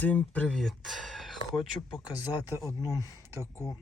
Всім привіт! Хочу показати одну таку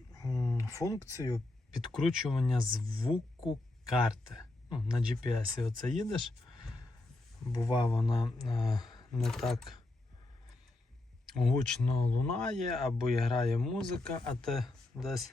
функцію підкручування звуку карти. Ну, на GPS оце їдеш. Бува вона е, не так гучно лунає або грає музика, а ти десь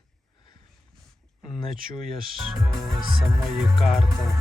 не чуєш е, самої карти.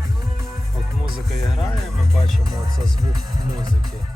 От музика і грає, ми бачимо це звук музики.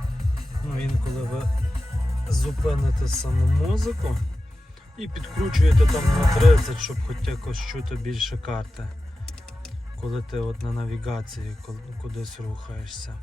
Ну, інколи ви зупините саму музику і підкручуєте там на 30, щоб хоч якось чути більше карти. Коли ти от на навігації кудись рухаєшся.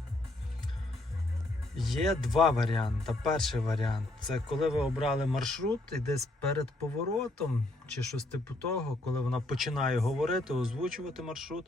Є два варіанти. Перший варіант це коли ви обрали маршрут і десь перед поворотом чи щось типу того, коли вона починає говорити, озвучувати маршрут,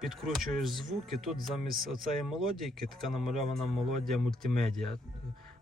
підкручуєш звук, і тут замість оцеї мелодійки така намальована мелодія мультимедіа.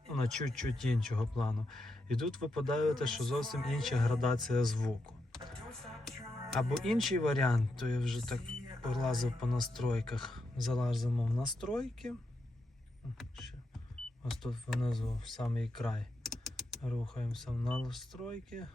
Вона чуть-чуть іншого плану. І тут випадає те, що зовсім інша градація звуку. Або інший варіант, то я вже так полазив по настройках. Залазимо в настройки. Ось тут внизу, в самий край. Рухаємося в настройки.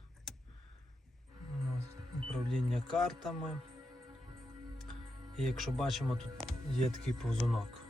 Управління картами. І якщо бачимо, тут є такий повзунок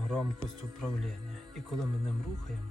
Громкость управління. І коли ми ним рухаємо,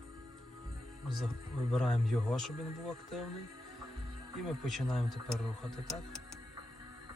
за- вибираємо його, щоб він був активний. І ми починаємо тепер рухати, так?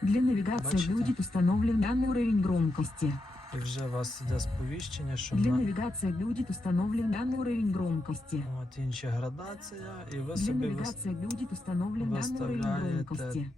Для навигации Бачите? будет установлен данный уровень громкости. І вже у вас йде сповіщення, що Для на навигации будет установлен данный уровень громкости. от інша градація, і ви Для собі вис- навигации будет установлен данный уровень выставляете громкости.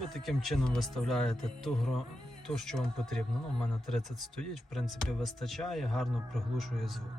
ви таким чином виставляєте ту гро... ту, що вам потрібно. Ну, у мене 30 стоїть, в принципі, вистачає, гарно приглушує звук.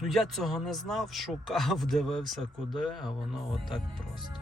Ну, я цього не знав, шукав, дивився куди, а воно отак просто.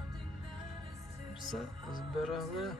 Все, зберегли.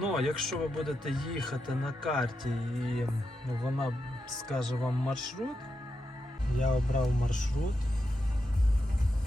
Ну, а якщо ви будете їхати на карті і ну, вона скаже вам маршрут, я обрав маршрут.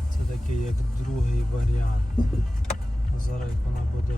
Це такий як другий варіант. Зараз як вона буде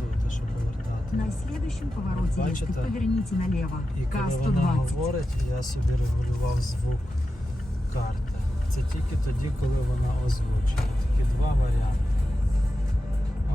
буде підказувати, що повертати. На следующем повороте Бачите? езды поверните налево. І коли вона К-120. говорить, я собі регулював звук карти. Це тільки тоді, коли вона озвучує. Такі два варіанти.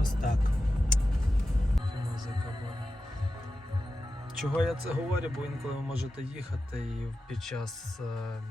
Ось так. Музика. Чого я це говорю? Бо інколи ви можете їхати і під час е,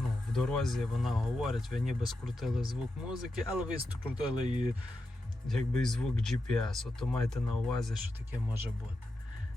ну, в дорозі вона говорить, ви ніби скрутили звук музики, але ви скрутили і якби звук GPS. То майте на увазі, що таке може бути.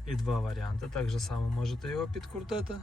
І два варіанти. Так же само можете його підкрутити,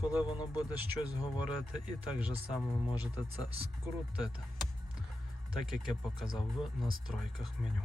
коли воно буде щось говорити, і так же само ви можете це скрутити, так як я показав в настройках меню.